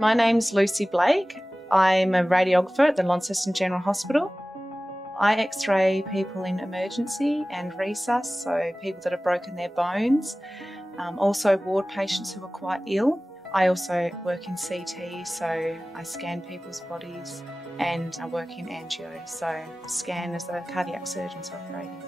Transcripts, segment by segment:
My name's Lucy Blake. I'm a radiographer at the Launceston General Hospital. I x ray people in emergency and resus, so people that have broken their bones, um, also ward patients who are quite ill. I also work in CT, so I scan people's bodies, and I work in angio, so scan as the cardiac surgeon's operating.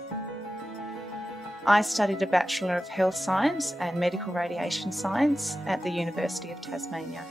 I studied a Bachelor of Health Science and Medical Radiation Science at the University of Tasmania.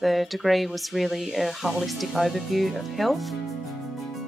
The degree was really a holistic overview of health.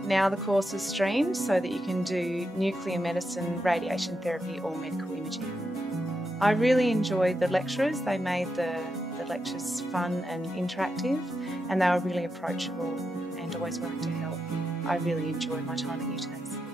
Now the course is streamed so that you can do nuclear medicine, radiation therapy or medical imaging. I really enjoyed the lecturers. They made the, the lectures fun and interactive and they were really approachable and always willing to help. I really enjoyed my time at UTAS.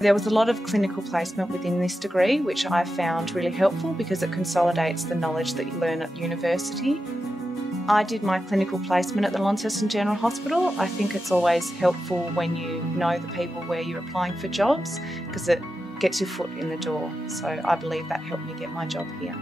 There was a lot of clinical placement within this degree, which I found really helpful because it consolidates the knowledge that you learn at university. I did my clinical placement at the Launceston General Hospital. I think it's always helpful when you know the people where you're applying for jobs because it gets your foot in the door. So I believe that helped me get my job here.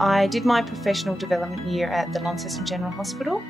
I did my professional development year at the Launceston General Hospital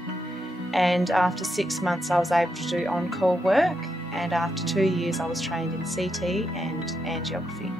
and after six months I was able to do on-call work and after two years I was trained in CT and angiography.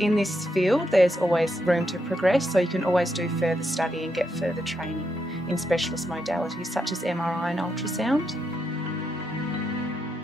In this field there's always room to progress so you can always do further study and get further training in specialist modalities such as MRI and ultrasound.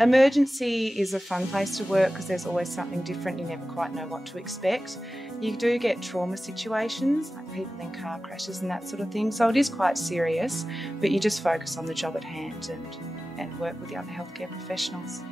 Emergency is a fun place to work because there's always something different, you never quite know what to expect. You do get trauma situations, like people in car crashes and that sort of thing, so it is quite serious, but you just focus on the job at hand and, and work with the other healthcare professionals.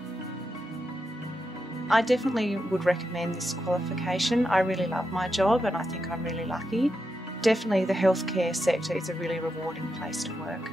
I definitely would recommend this qualification. I really love my job and I think I'm really lucky. Definitely the healthcare sector is a really rewarding place to work.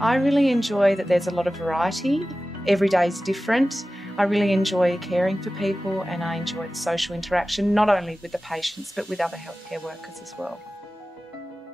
I really enjoy that there's a lot of variety every day is different. I really enjoy caring for people and I enjoy the social interaction, not only with the patients but with other healthcare workers as well.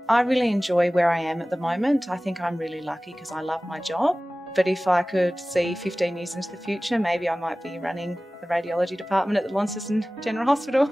I really enjoy where I am at the moment. I think I'm really lucky because I love my job. But if I could see 15 years into the future, maybe I might be running the radiology department at the Launceston General Hospital.